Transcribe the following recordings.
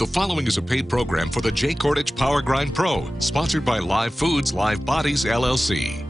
The following is a paid program for the Jay Kordich Power Grind Pro, sponsored by Live Foods Live Bodies LLC.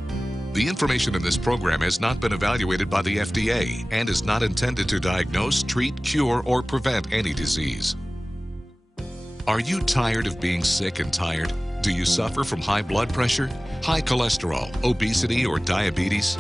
The information in this program has not been evaluated by the FDA and is not intended to diagnose, treat, cure, or prevent any disease. Are you tired of being sick and tired? Do you suffer from high blood pressure, high cholesterol, obesity, or diabetes?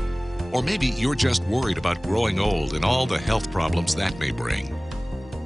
Or maybe you're just worried about growing old and all the health problems that may bring.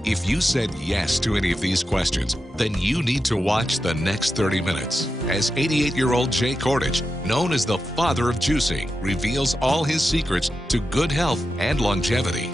If you said yes to any of these questions, then you need to watch the next 30 minutes as 88 year old Jay Kordich, known as the father of juicing, reveals all his secrets to good health and longevity.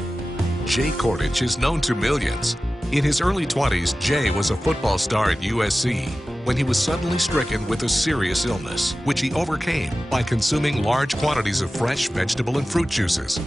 Jay Kordich is known to millions. In his early 20s, Jay was a football star at USC when he was suddenly stricken with a serious illness, which he overcame by consuming large quantities of fresh vegetable and fruit juices.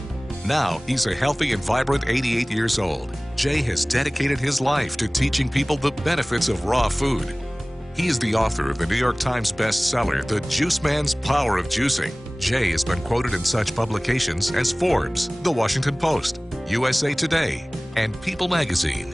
Now, he's a healthy and vibrant 88 years old. Jay has dedicated his life to teaching people the benefits of raw food. He is the author of the New York Times bestseller, The Juice Man's Power of Juicing. Jay has been quoted in such publications as Forbes, The Washington Post, USA Today, and People magazine.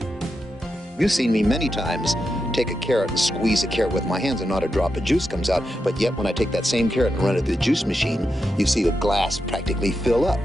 You've seen me many times take a carrot and squeeze a carrot with my hands and not a drop of juice comes out. But yet when I take that same carrot and run it through the juice machine, you see the glass practically fill up.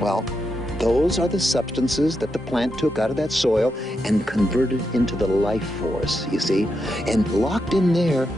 Well, those are the substances that the plant took out of that soil and converted into the life force, you see? And locked in there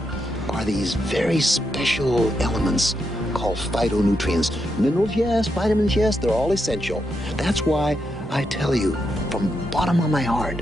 are these very special elements called phytonutrients. Minerals, yes, vitamins, yes, they're all essential. That's why I tell you from bottom of my heart,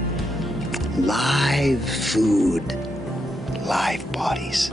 live food, live bodies.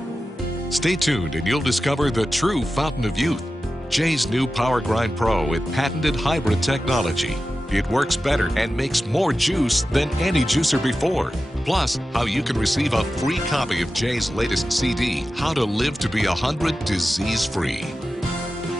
Stay tuned and you'll discover the true fountain of youth Jay's new Power Grind Pro with patented hybrid technology. It works better and makes more juice than any juicer before. Plus, how you can receive a free copy of Jay's latest CD, How to Live to Be 100 Disease Free.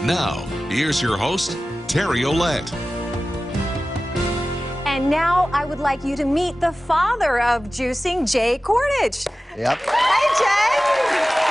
Now, here's your host, Terry Olette. And now I would like you to meet the father of juicing, Jay Kordich. Yep. Hi, Jay.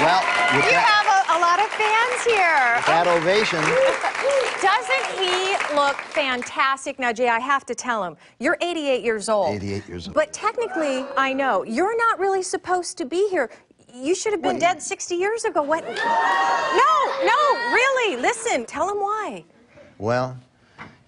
Well, with You that, have a, a lot of fans here. that ovation, Doesn't he look fantastic? Now, Jay, I have to tell him, you're 88 years old. 88 years old. But technically, I know, you're not really supposed to be here. You should have been What dead 60 years ago. What? No, no, really. Listen, tell him why. Well,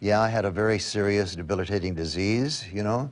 yeah, I had a very serious, debilitating disease, you know,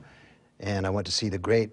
and I went to see the great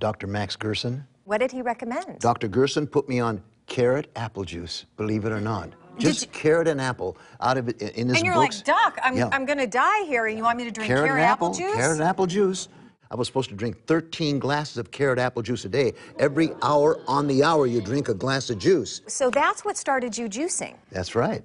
Dr. Max Gerson. What did he recommend? Dr. Gerson put me on carrot apple juice, believe it or not. Just you- carrot and apple out of it in his and you're books. like, Doc, I'm, Yeah. I'm going to die here, and you want me to drink carrot, carrot, apple, apple, juice? carrot and apple juice. I was supposed to drink 13 glasses of carrot apple juice a day. Every hour on the hour, you drink a glass of juice. So that's what started you juicing. That's right.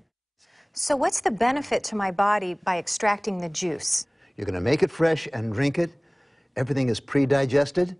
So what's the benefit to my body by extracting the juice? You're going to make it fresh and drink it. Everything is pre-digested.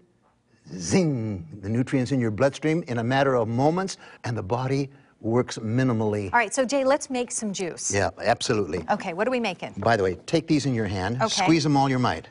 Zing! The nutrients in your bloodstream in a matter of moments, and the body works minimally. All right, so Jay, let's make some juice. Yeah, absolutely. Okay, what are we making? By the way, take these in your hand. Okay. Squeeze them all your might.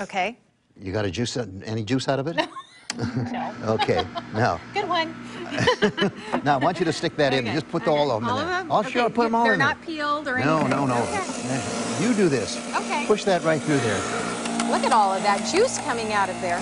Okay. You got a juice? Any juice out of it? No. Okay. Now, Good one. now I want you to stick that in. Just put okay. all of them All in of there. them? I'll sure Okay, put them all they're in there. not peeled or No, anything? no, no. Okay. You do this. Okay. Push that right through there. Look at all of that juice coming out of there.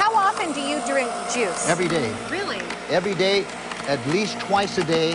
How often do you drink juice? Every day. Really? Every day, at least twice a day,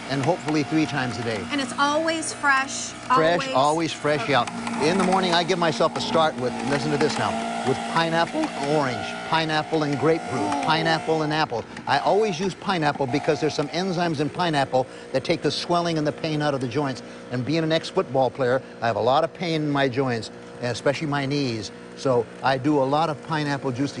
and hopefully three times a day. And it's always fresh? Fresh, always, fresh, yeah. In the morning, I give myself a start with, listen to this now, with pineapple, orange, pineapple and grapefruit, pineapple and apple. I always use pineapple because there's some enzymes in pineapple that take the swelling and the pain out of the joints. And being an ex-football player, I have a lot of pain in my joints, and especially my knees. So I do a lot of pineapple juice to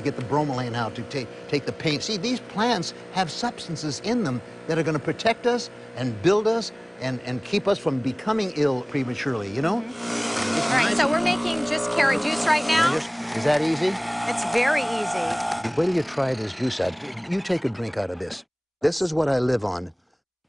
get the bromelain out, to take, take the pain. See, these plants have substances in them that are going to protect us and build us and, and keep us from becoming ill prematurely, you know? All right, so we're making just carrot juice right now. Just- is that easy? It's very easy. Wait till you try this juice out. You take a drink out of this. This is what I live on.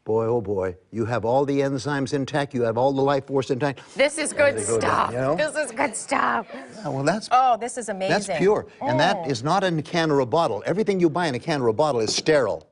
Boy, oh boy, you have all the enzymes intact, you have all the life force intact. This is good they go down, stuff. you know? This is good stuff. Yeah, well, that's Oh, this is amazing. that's pure, and that Oh. not in a can or a bottle. Everything you buy in a can or a bottle is sterile.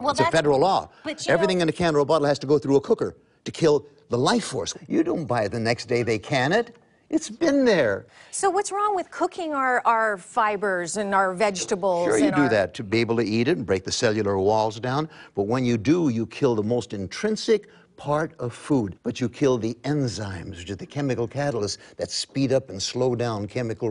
Well, It's a that's- federal law. but you Everything know- in a can or a bottle has to go through a cooker to kill the life force. You don't buy it the next day they can it. It's been there. So what's wrong with cooking our, our fibers and our vegetables? Sure, you do our- that to be able to eat it and break the cellular walls down. But when you do, you kill the most intrinsic part of food. But you kill the enzymes, which are the chemical catalysts that speed up and slow down chemical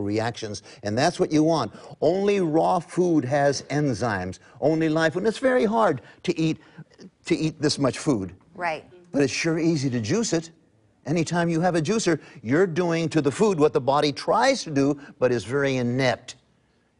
reactions. And that's what you want. Only raw food has enzymes. Only live food. And it's very hard to eat to eat this much food. Right. But it's sure easy to juice it. Anytime you have a juicer, you're doing to the food what the body tries to do, but is very inept.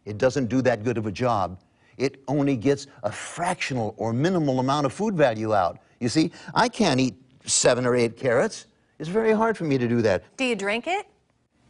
It doesn't do that good of a job. It only gets a fractional or minimal amount of food value out. You see, I can't eat seven or eight carrots. It's very hard for me to do that. Do you drink it?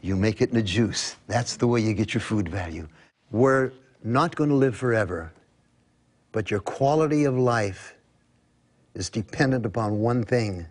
You make it in a juice. That's the way you get your food value. We're not going to live forever, but your quality of life is dependent upon one thing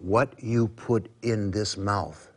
what you put in this mouth.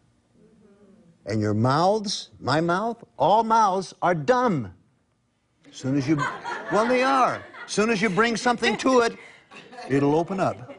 And your mouths, my mouth, all mouths are dumb. As soon as you, well, they are. As soon as you bring something to it, it'll open up.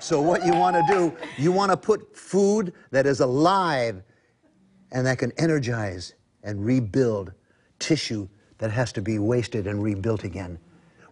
So what you want to do, you want to put food that is alive and that can energize and rebuild tissue that has to be wasted and rebuilt again.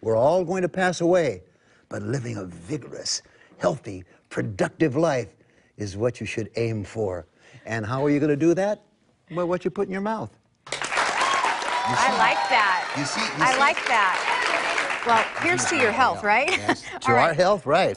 We're all going to pass away, but living a vigorous, healthy, productive life is what you should aim for. And how are you going to do that? Well, what you put in your mouth. I like that. You see- you I see- like that. Well, here's to your health, right? Yes, to All our health, right.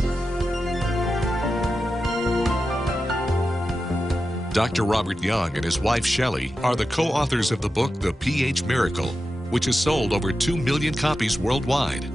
Dr. Robert Young and his wife Shelley are the co authors of the book The pH Miracle, which has sold over 2 million copies worldwide.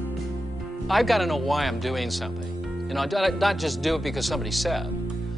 I've got to know why I'm doing something. You know, not just do it because somebody said.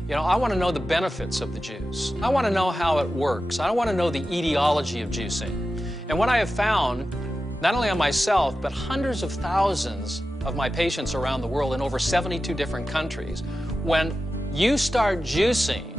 You know, I want to know the benefits of the juice. I want to know how it works. I want to know the etiology of juicing. And what I have found, not only on myself, but hundreds of thousands of my patients around the world in over 72 different countries, when you start juicing,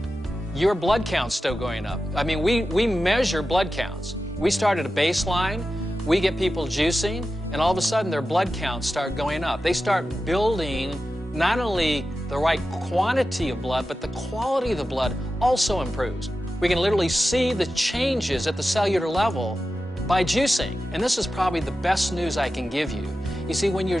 your blood count's still going up. I mean, we, we measure blood counts. We start at a baseline, we get people juicing, and all of a sudden their blood counts start going up. They start building not only the right quantity of blood, but the quality of the blood also improves. We can literally see the changes at the cellular level by juicing. And this is probably the best news I can give you. You see, when you're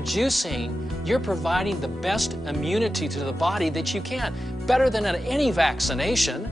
juicing, you're providing the best immunity to the body that you can, better than any vaccination.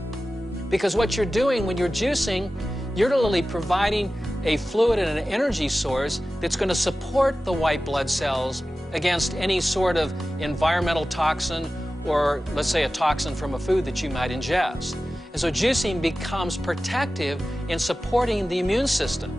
Because what you're doing when you're juicing, you're literally providing a fluid and an energy source that's going to support the white blood cells against any sort of environmental toxin or, let's say, a toxin from a food that you might ingest. And so juicing becomes protective in supporting the immune system.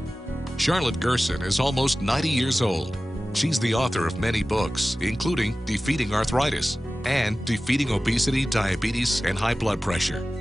Charlotte Gerson is almost 90 years old. She's the author of many books, including Defeating Arthritis and Defeating Obesity, Diabetes, and High Blood Pressure.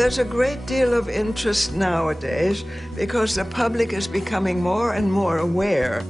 There's a great deal of interest nowadays because the public is becoming more and more aware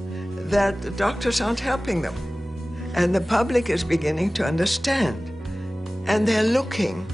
that doctors aren't helping them. And the public is beginning to understand. And they're looking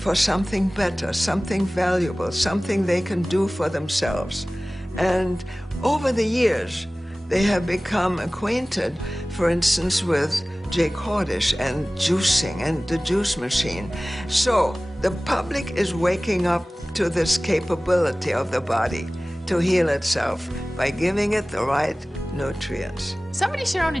for something better, something valuable, something they can do for themselves. And over the years, they have become acquainted, for instance, with Jay Kordich and juicing and the juice machine. So the public is waking up to this capability of the body to heal itself by giving it the right nutrients. Somebody should own a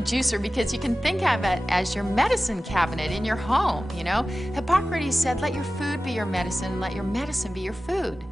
juicer because you can think of it as your medicine cabinet in your home, you know? Hippocrates said, let your food be your medicine, let your medicine be your food.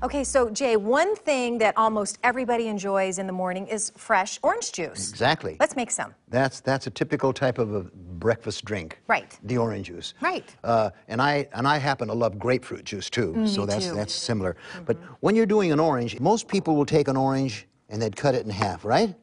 Okay, so Jay, one thing that almost everybody enjoys in the morning is fresh orange juice. Exactly. Let's make some. That's that's a typical type of a breakfast drink. Right. The orange juice. Right. Uh, and I and I happen to love grapefruit juice too. Mm, so me that's too. that's similar. Mm-hmm. But when you're doing an orange, most people will take an orange and they'd cut it in half, right?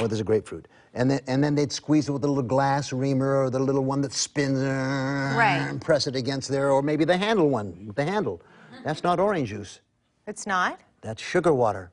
Or there's a grapefruit. And then, and then they'd squeeze it with a little glass reamer or the little one that spins uh, Right. and press it against there, or maybe the handle one the handle. That's not orange juice. It's not? That's sugar water.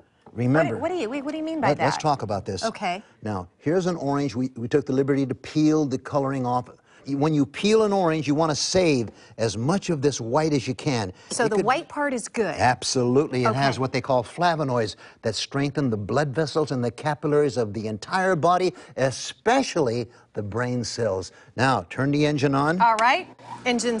Remember. what do you wait, what do you mean by that? Let's talk about this. Okay. Now, here's an orange. We, we took the liberty to peel the coloring off when you peel an orange, you want to save as much of this white as you can. So the could- white part is good. Absolutely. It has what they call flavonoids that strengthen the blood vessels and the capillaries of the entire body, especially the brain cells. Now, turn the engine on. All right, engine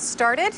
started.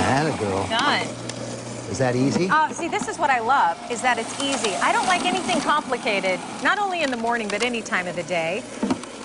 Atta girl. Done. Is that easy? Uh, see, this is what I love, is that it's easy. I don't like anything complicated, not only in the morning, but any time of the day.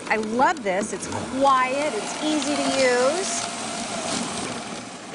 I love this. It's quiet, it's easy to use.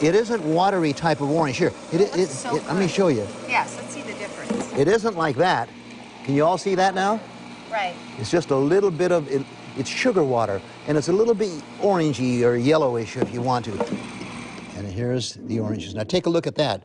It isn't watery type of orange. Here, it, it, it- so it- let me show you. Yes, let's see the difference. It isn't like that. Can you all see that now? Right. It's just a little bit of, it, it's sugar water, and it's a little bit orangey or yellowish if you want to. And here's the oranges. Now take a look at that.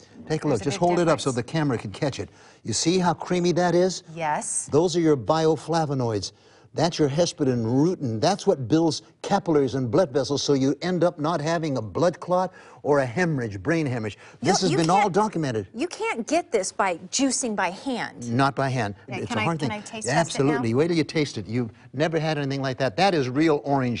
Take a There's look. a Just hold it up so the camera can catch it. You see how creamy that is? Yes. Those are your bioflavonoids. That's your hesperidin rutin. That's what builds capillaries and blood vessels so you end up not having a blood clot or a hemorrhage, brain hemorrhage. You- This has you been all documented. You can't get this by juicing by hand. Not by hand. Okay, it's can a I- hard can thing. I taste Yeah, test it now? Absolutely. Wait till you taste it. You've never had anything like that. That is real orange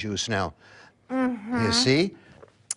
juice now. Mm-hmm. You see?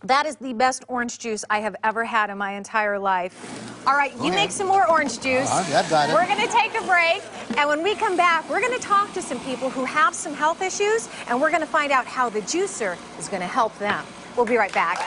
That is the best orange juice I have ever had in my entire life. All right, you make some more orange juice. All right, I've got it. We're going to take a break, and when we come back, we're going to talk to some people who have some health issues, and we're going to find out how the juicer is going to help them. We'll be right back.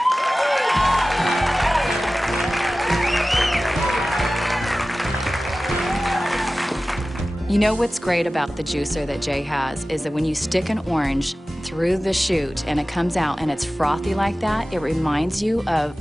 You know what's great about the juicer that Jay has is that when you stick an orange through the chute and it comes out and it's frothy like that, it reminds you of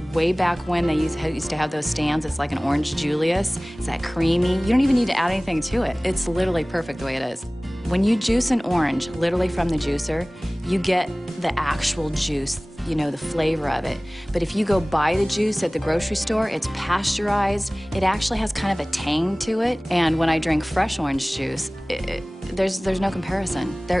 way back when they used, used to have those stands. It's like an orange Julius. It's that creamy. You don't even need to add anything to it. It's literally perfect the way it is. When you juice an orange, literally from the juicer, you get the actual juice, you know, the flavor of it. But if you go buy the juice at the grocery store, it's pasteurized. It actually has kind of a tang to it. And when I drink fresh orange juice, it, it- there's, there's no comparison. There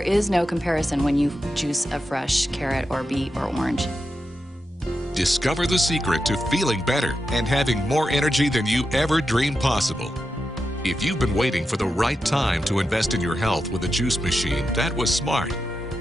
is no comparison when you juice a fresh carrot or beet or orange. Discover the secret to feeling better and having more energy than you ever dreamed possible. If you've been waiting for the right time to invest in your health with a juice machine, that was smart.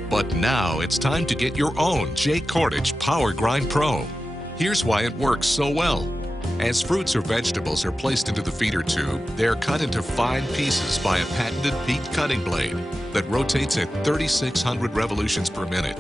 But now it's time to get your own Jay Kordich Power Grind Pro. Here's why it works so well. As fruits or vegetables are placed into the feeder tube, they're cut into fine pieces by a patented peat cutting blade that rotates at 3,600 revolutions per minute.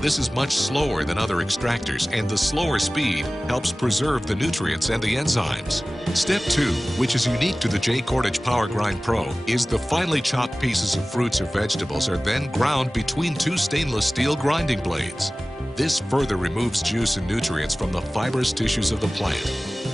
This is much slower than other extractors, and the slower speed helps preserve the nutrients and the enzymes. Step 2, which is unique to the J. Kordich Power Grind Pro, is the finely chopped pieces of fruits or vegetables are then ground between two stainless steel grinding blades. This further removes juice and nutrients from the fibrous tissues of the plant.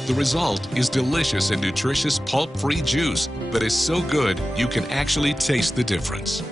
The result is delicious and nutritious pulp-free juice that is so good you can actually taste the difference.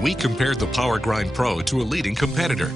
We compared the Power Grind Pro to a leading competitor.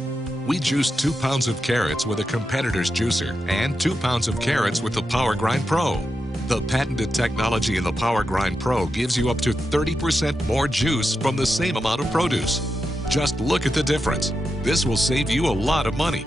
We juiced two pounds of carrots with a competitor's juicer and two pounds of carrots with the Power Grind Pro. The patented technology in the Power Grind Pro gives you up to 30% more juice from the same amount of produce. Just look at the difference. This will save you a lot of money.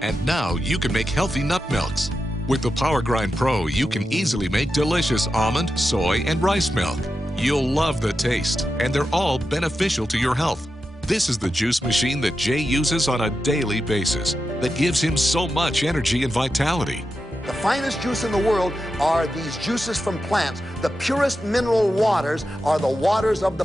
And now you can make healthy nut milks. With the Power Grind Pro, you can easily make delicious almond, soy, and rice milk. You'll love the taste, and they're all beneficial to your health. This is the juice machine that Jay uses on a daily basis that gives him so much energy and vitality. The finest juice in the world are these juices from plants. The purest mineral waters are the waters of the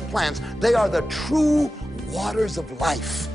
plants. They are the true waters of life.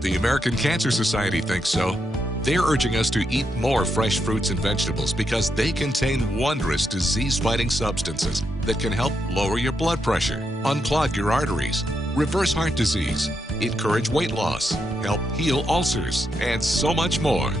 The American Cancer Society thinks so. They're urging us to eat more fresh fruits and vegetables because they contain wondrous disease fighting substances that can help lower your blood pressure, unclog your arteries, reverse heart disease, encourage weight loss, help heal ulcers, and so much more.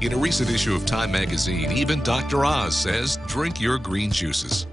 In a recent issue of Time magazine, even Dr. Oz says drink your green juices.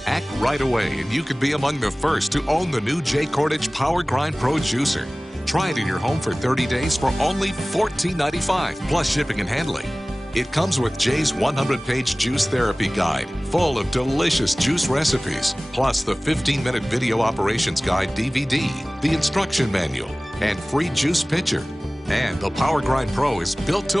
Act right away, and you could be among the first to own the new J. Kordich Power Grind Pro Juicer. Try it in your home for 30 days for only $14.95 plus shipping and handling. It comes with Jay's 100 page juice therapy guide, full of delicious juice recipes, plus the 15 minute video operations guide DVD, the instruction manual, and free juice pitcher. And the Power Grind Pro is built to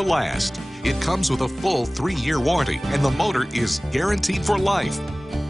last. It comes with a full three year warranty, and the motor is guaranteed for life.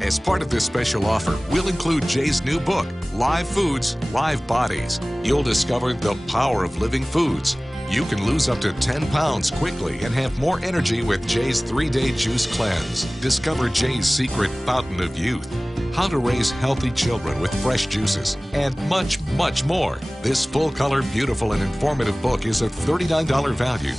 As part of this special offer, we'll include Jay's new book, Live Foods, Live Bodies. You'll discover the power of living foods. You can lose up to 10 pounds quickly and have more energy with Jay's three day juice cleanse. Discover Jay's secret fountain of youth how to raise healthy children with fresh juices, and much, much more. This full color, beautiful, and informative book is a $39 value,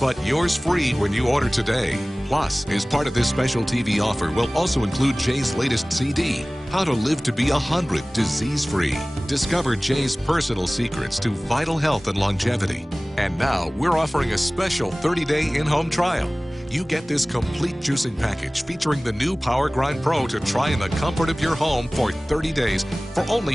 but yours free when you order today. Plus, as part of this special TV offer, we'll also include Jay's latest CD, How to Live to Be 100 Disease Free. Discover Jay's personal secrets to vital health and longevity. And now, we're offering a special 30 day in home trial you get this complete juicing package featuring the new Power Grind Pro to try in the comfort of your home for 30 days for only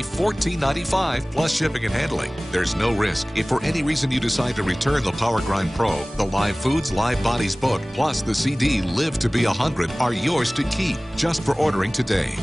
$14.95 plus shipping and handling. There's no risk. If for any reason you decide to return the Power Grind Pro, the Live Foods, Live Bodies book, plus the CD Live to Be 100 are yours to keep just for ordering today.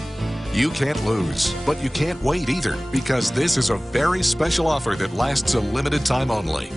You can't lose, but you can't wait either because this is a very special offer that lasts a limited time only.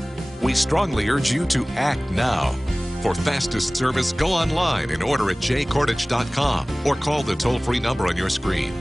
We strongly urge you to act now. For fastest service, go online and order at jaykordich.com or call the toll free number on your screen.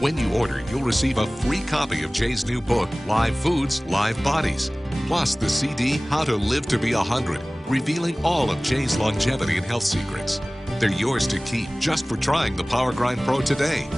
When you order, you'll receive a free copy of Jay's new book, Live Foods, Live Bodies, plus the CD, How to Live to Be 100, revealing all of Jay's longevity and health secrets. They're yours to keep just for trying the Power Grind Pro today.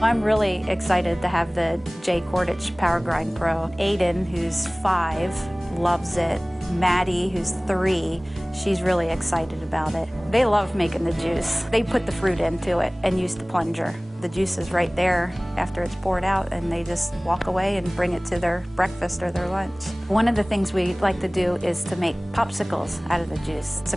I'm really excited to have the Jay Kordich Power Grind Pro. Aiden, who's five, loves it. Maddie, who's three, she's really excited about it. They love making the juice. They put the fruit into it and use the plunger. The juice is right there after it's poured out, and they just walk away and bring it to their breakfast or their lunch. One of the things we like to do is to make popsicles out of the juice. It's a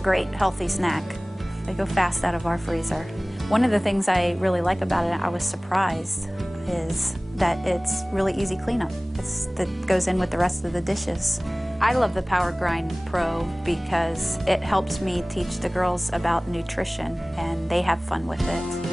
great healthy snack. They go fast out of our freezer. One of the things I really like about it, I was surprised, is that it's really easy cleanup. It's that goes in with the rest of the dishes. I love the Power Grind Pro because it helps me teach the girls about nutrition and they have fun with it.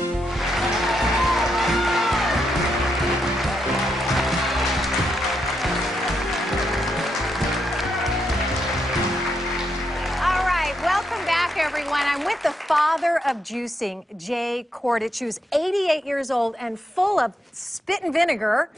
With the father of juicing, Jay Kordich, who's 88 years old and full of spit and vinegar.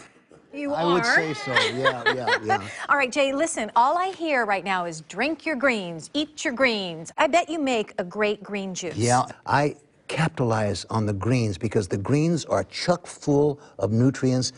You I are. I would say so, yeah, yeah, yeah. all right, Jay, listen, all I hear right now is drink your greens, eat your greens. I bet you make a great green juice. Yeah, I capitalize on the greens because the greens are chock full of nutrients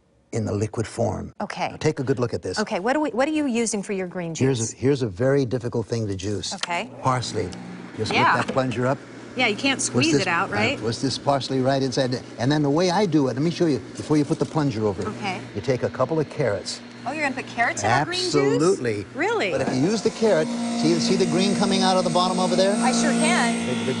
in the liquid form. Okay. Now take a good look at this. Okay, what are, we, what are you using for your green juice? Here's a, here's a very difficult thing to juice. Okay. Parsley. Just yeah. lift that plunger up. Yeah, you can't squeeze this, it out, right? Uh, this parsley right inside? And then the way I do it, let me show you, before you put the plunger over Okay. You take a couple of carrots. Oh, you're gonna put carrots in our green juice? Absolutely. Really? But if you use the carrot, see, see the green coming out of the bottom over there? I sure can. The, the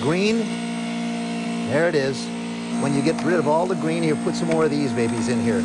green, there it is. When you get rid of all the green, here, put some more of these babies in here.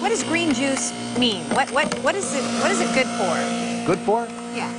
What does green juice mean? What what what is it what is it good for? Good for? Yeah.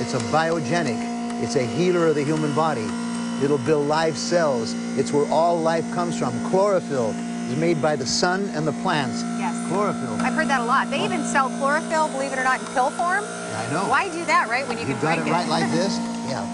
It's a biogenic. It's a healer of the human body. It'll build live cells. It's where all life comes from. Chlorophyll is made by the sun and the plants. Yes. Chlorophyll. I've heard that a lot. They even sell chlorophyll, believe it or not, in pill form. I know. Why do that, right, when you You can got drink it right like this? Yeah.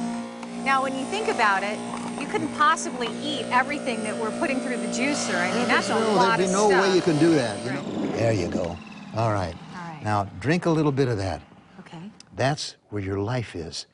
Now, when you think about it, you couldn't possibly eat everything that we're putting through the juicer. I mean, that's a lot There'd be no stuff. way you can do that. You know? There you go. All right. All right. Now, drink a little bit of that. Okay. That's where your life is.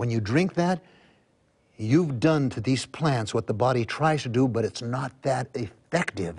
When you drink that, you've done to these plants what the body tries to do, but it's not that effective.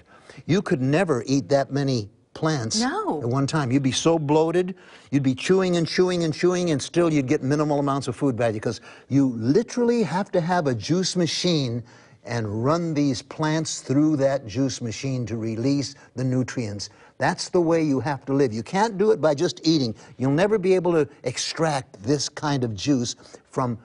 You could never eat that many plants No. at one time. You'd be so bloated, you'd be chewing and chewing and chewing, and still you'd get minimal amounts of food value because you literally have to have a juice machine and run these plants through that juice machine to release the nutrients. That's the way you have to live. You can't do it by just eating. You'll never be able to extract this kind of juice from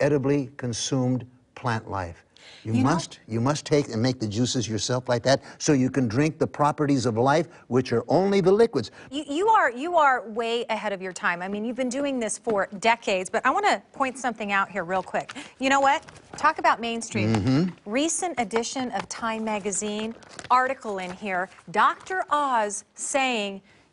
edibly consumed plant life. You, You know- must. You must take and make the juices yourself like that so you can drink the properties of life, which are only the liquids. You, you are you are way ahead of your time. I mean, you've been doing this for decades, but I want to point something out here real quick. You know what? Talk about mainstream. Mm -hmm. Recent edition of Time magazine article in here. Dr. Oz saying.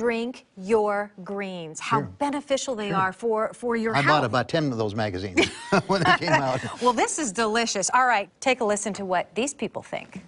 Drink your greens. How Sure. beneficial they Sure. are for, for your I health. bought about 10 of those magazines when they came out. well, this is delicious. All right, take a listen to what these people think.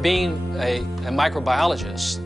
Being a, a microbiologist,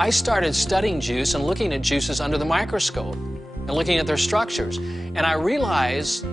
I started studying juice and looking at juices under the microscope and looking at their structures. And I realized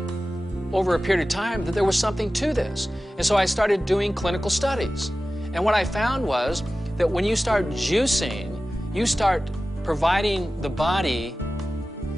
over a period of time that there was something to this. And so I started doing clinical studies. And what I found was that when you start juicing, you start providing the body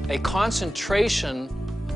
a concentration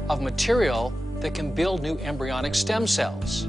of material that can build new embryonic stem cells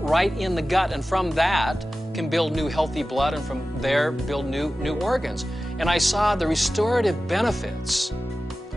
right in the gut. And from that, can build new healthy blood, and from there, build new, new organs. And I saw the restorative benefits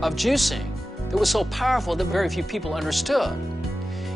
of juicing that was so powerful that very few people understood.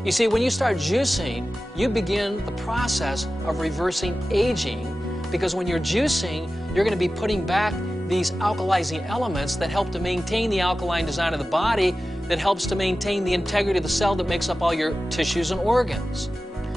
You see, when you start juicing, you begin the process of reversing aging because when you're juicing, you're going to be putting back these alkalizing elements that help to maintain the alkaline design of the body, that helps to maintain the integrity of the cell that makes up all your tissues and organs.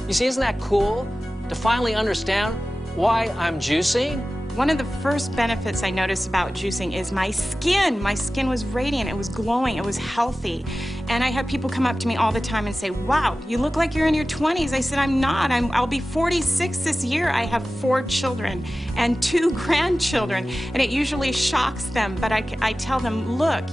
You see, isn't that cool to finally understand why I'm juicing? One of the first benefits I noticed about juicing is my skin. My skin was radiant, it was glowing, it was healthy. And I had people come up to me all the time and say, Wow, you look like you're in your 20s. I said, I'm not. I'm, I'll be 46 this year. I have four children and two grandchildren. And it usually shocks them, but I, I tell them, Look,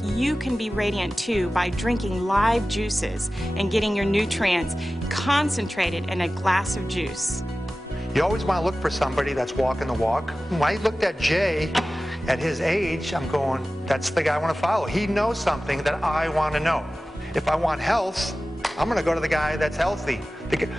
you can be radiant too by drinking live juices and getting your nutrients concentrated in a glass of juice. You always want to look for somebody that's walking the walk. When I looked at Jay at his age, I'm going, that's the guy I want to follow. He knows something that I want to know. If I want health, I'm going to go to the guy that's healthy.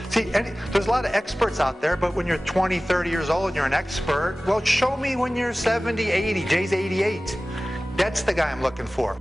See, any, there's a lot of experts out there, but when you're 20, 30 years old and you're an expert, well, show me when you're 70, 80. Jay's 88. That's the guy I'm looking for.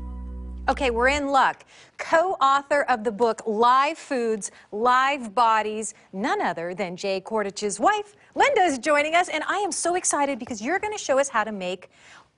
Okay, we're in luck. Co author of the book Live Foods, Live Bodies, none other than Jay Kordich's wife, Linda, is joining us. And I am so excited because you're going to show us how to make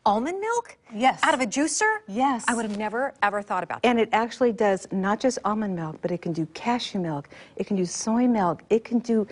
almond milk? Yes. Out of a juicer? Yes. I would have never, ever thought about that. And it actually does not just almond milk, but it can do cashew milk, it can do soy milk, it can do,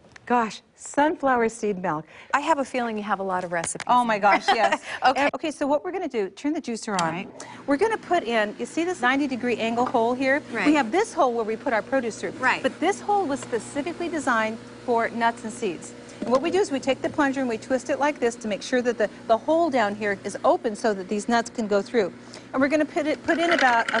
gosh, sunflower seed milk. I have a feeling you have a lot of recipes. Oh my gosh, yes. Okay. And- okay, so what we're going to do, turn the juicer on. We're going to put in, you see this 90 degree angle hole here? Right. We have this hole where we put our produce through. Right. But this hole was specifically designed for nuts and seeds. And what we do is we take the plunger and we twist it like this to make sure that the, the hole down here is open so that these nuts can go through. And we're going to put it put in about a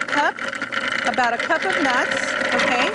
cup, about a cup of nuts, okay?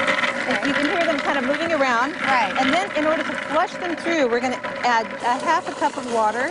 And you can hear them kind of moving around. Right. And then in order to flush them through, we're going to add a half a cup of water.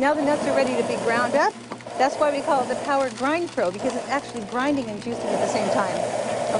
Now the nuts are ready to be ground up. That's why we call it the Power Grind Pro because it's actually grinding and juicing at the same time.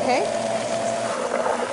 Okay?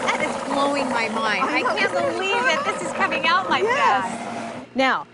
That is blowing my mind. I, know, can't believe it. This is coming out like Yes. that. Now,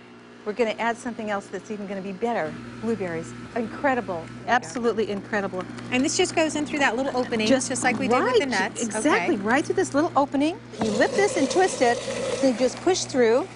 we're going to add something else that's even going to be better. Blueberries. Incredible. Absolutely incredible. And this just goes in through that little opening, just, just like we did with the nuts. Exactly, Okay. right through this little opening. You lift this and twist it, then you just push through,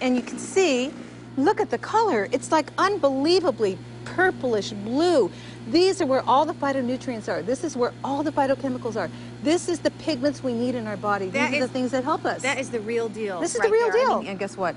and you can see, look at the color. It's like unbelievably purplish blue. These are where all the phytonutrients are. This is where all the phytochemicals are. This is the pigments we need in our body. That These are is- the things that help us. That is the real deal. This is right the real there. I deal. mean, and guess what?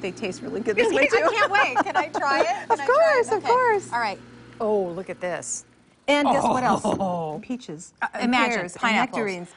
They taste really good this way too. I can't wait. Can I try it? Can Of I try it? course, of course. All right. Oh, look at this. And guess what Oh. else? Peaches. Uh, imagine pears, pineapples. nectarines.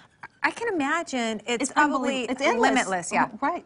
I can imagine it's, It's probably. It's endless. limitless. Yeah. Right.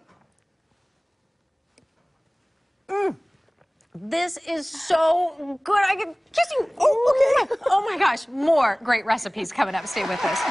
This is so good. I can kiss you. Oh, okay. Oh my gosh, more great recipes coming up. Stay with us.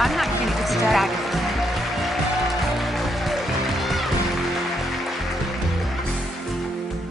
I'm not kidding. This is fabulous.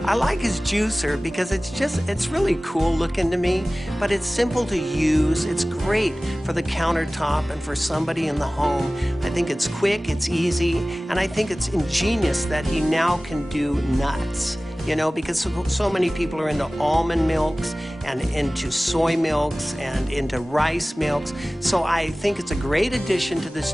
I like his juicer because it's just, it's really cool looking to me, but it's simple to use. It's great for the countertop and for somebody in the home. I think it's quick, it's easy, and I think it's ingenious that he now can do nuts. You know, because so, so many people are into almond milks and into soy milks and into rice milks. So I think it's a great addition to this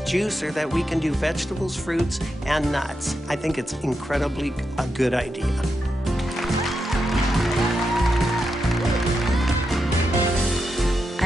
juicer that we can do vegetables, fruits, and nuts. I think it's incredibly a good idea.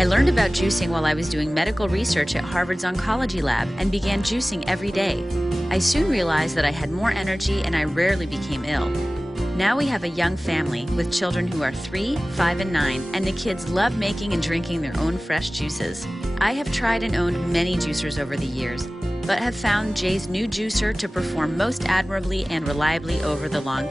I learned about juicing while I was doing medical research at Harvard's oncology lab and began juicing every day. I soon realized that I had more energy and I rarely became ill. Now we have a young family with children who are 3, 5, and 9, and the kids love making and drinking their own fresh juices. I have tried and owned many juicers over the years, but have found Jay's new juicer to perform most admirably and reliably over the long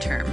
term.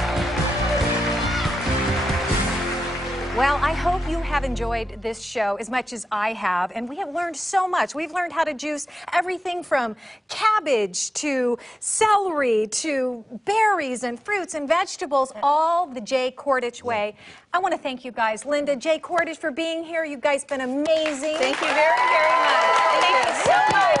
Well, I hope you have enjoyed this show as much as I have, and we have learned so much. We've learned how to juice everything from cabbage to celery to berries and fruits and vegetables, all the Jay Kordich way. I want to thank you guys, Linda, Jay Kordich, for being here. You guys been amazing. Thank you very, very much. Thank you so much.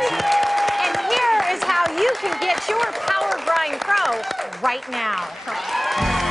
And here is how you can get your Power Grind Pro right now.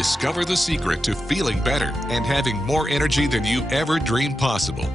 Discover the secret to feeling better and having more energy than you ever dreamed possible.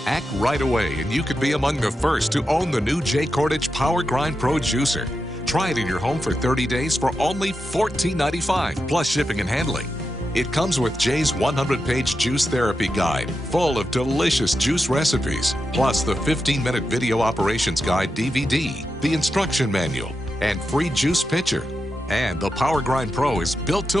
Act right away, and you could be among the first to own the new Jay Kordich Power Grind Pro Juicer. Try it in your home for 30 days for only $14.95 plus shipping and handling. It comes with Jay's 100 page juice therapy guide, full of delicious juice recipes, plus the 15 minute video operations guide DVD, the instruction manual, and free juice pitcher. And the Power Grind Pro is built to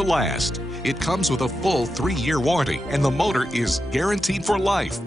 last. It comes with a full three year warranty, and the motor is guaranteed for life.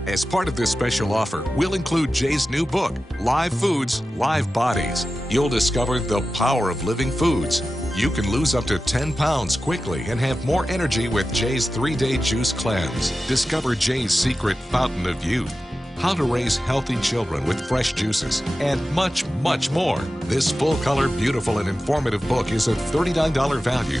As part of this special offer, we'll include Jay's new book, Live Foods, Live Bodies. You'll discover the power of living foods. You can lose up to 10 pounds quickly and have more energy with Jay's three day juice cleanse. Discover Jay's secret fountain of youth how to raise healthy children with fresh juices, and much, much more. This full color, beautiful, and informative book is a $39 value,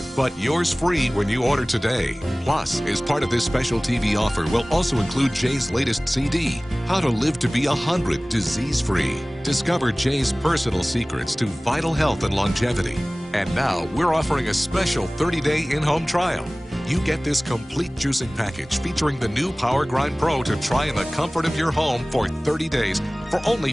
but yours free when you order today. Plus, as part of this special TV offer, we'll also include Jay's latest CD, How to Live to Be 100 Disease Free. Discover Jay's personal secrets to vital health and longevity. And now, we're offering a special 30 day in home trial you get this complete juicing package featuring the new Power Grind Pro to try in the comfort of your home for 30 days for only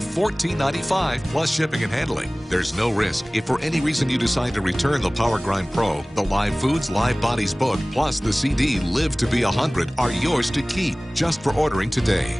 $14.95 plus shipping and handling. There's no risk. If for any reason you decide to return the Power Grind Pro, the Live Foods, Live Bodies book, plus the CD Live to Be 100 are yours to keep just for ordering today.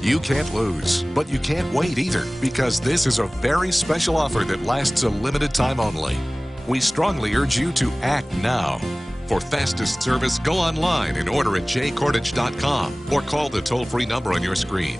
You can't lose, but you can't wait either because this is a very special offer that lasts a limited time only. We strongly urge you to act now. For fastest service, go online and order at jaykordich.com or call the toll free number on your screen.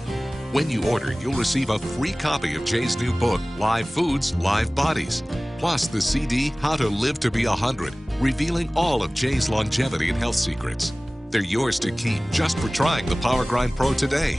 When you order, you'll receive a free copy of Jay's new book, Live Foods, Live Bodies, plus the CD, How to Live to Be 100, revealing all of Jay's longevity and health secrets. They're yours to keep just for trying the Power Grind Pro today.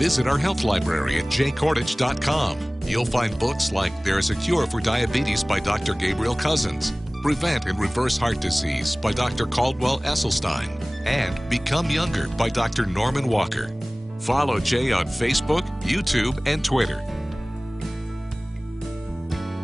Visit our health library at jaykordich.com. You'll find books like There's a Cure for Diabetes by Dr. Gabriel Cousens, Prevent and Reverse Heart Disease by Dr. Caldwell Esselstyn, and Become Younger by Dr. Norman Walker. Follow Jay on Facebook, YouTube, and Twitter.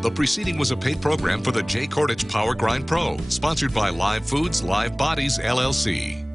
The preceding was a paid program for the Jay Kordich Power Grind Pro, sponsored by Live Foods, Live Bodies, LLC.